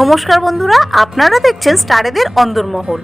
নমস্কার বন্ধুরা, আপনারা দেখছেন স্টারেদের অন্দরমহল।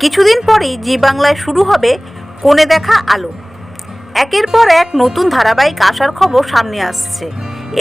কিছুদিন পরেই জি বাংলায় শুরু হবে কোণে দেখা আলো। একের পর এক নতুন ধারাবাহিক আসার খবর সামনে আসছে।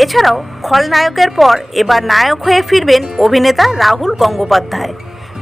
এছাড়াও খলনায়কের পর এবার নায়ক হয়ে ফিরবেন অভিনেতা রাহুল গঙ্গোপাধ্যায়।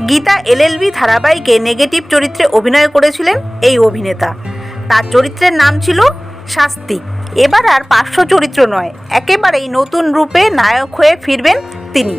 গীতা এলএলবি ধারাবাহিকে নেগেটিভ চরিত্রে অভিনয় করেছিলেন এই অভিনেতা। তার চরিত্রের নাম ছিল শাস্তি। এবার আর পার্শ্ব চরিত্র নয়, একেবারেই নতুন রূপে নায়ক হয়ে ফিরবেন তিনি।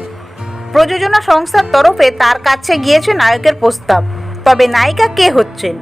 প্রযোজনা সংস্থার তরফে তার কাছে গিয়েছে নায়কের প্রস্তাব। তবে নায়িকা কে হচ্ছেন?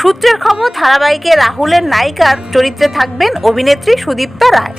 সূত্রের খবর, ধারাবাহিকে রাহুলের নায়িকার চরিত্রে থাকবেন অভিনেত্রী সুদীপ্তা রায়।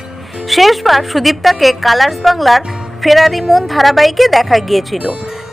শেষবার সুদীপ্তাকে কালার্স বাংলার ফেরারি মন ধারাবাহিকে দেখা গিয়েছিল।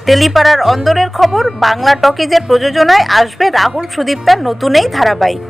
তেলিপাড়ার অন্দরের খবর, বাংলা টকিজের প্রযোজনায় আসবে রাহুল সুদীপ্তার নতুন এই ধারাবাহিক।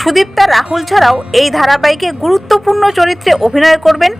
সুদীপ্তা রাহুল ছাড়াও এই ধারাবাহিকে গুরুত্বপূর্ণ চরিত্রে অভিনয় করবেন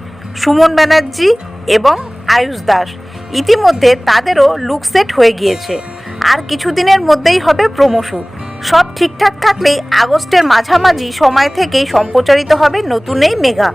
সুমন ব্যানার্জি এবং আয়ুষ দাস। ইতিমধ্যে তাদেরও লুক সেট হয়ে গিয়েছে। আর কিছুদিনের মধ্যেই হবে প্রমোশুট সব ঠিকঠাক থাকলেই আগস্টের মাঝামাঝি সময় থেকেই সম্প্রচারিত হবে নতুন এই মেগা।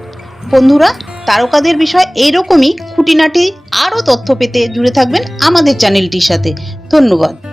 বন্ধুরা, তারকাদের বিষয় এইরকমই। খুঁটিনাটি আরও তথ্য পেতে জুড়ে থাকবেন আমাদের চ্যানেলটির সাথে। ধন্যবাদ।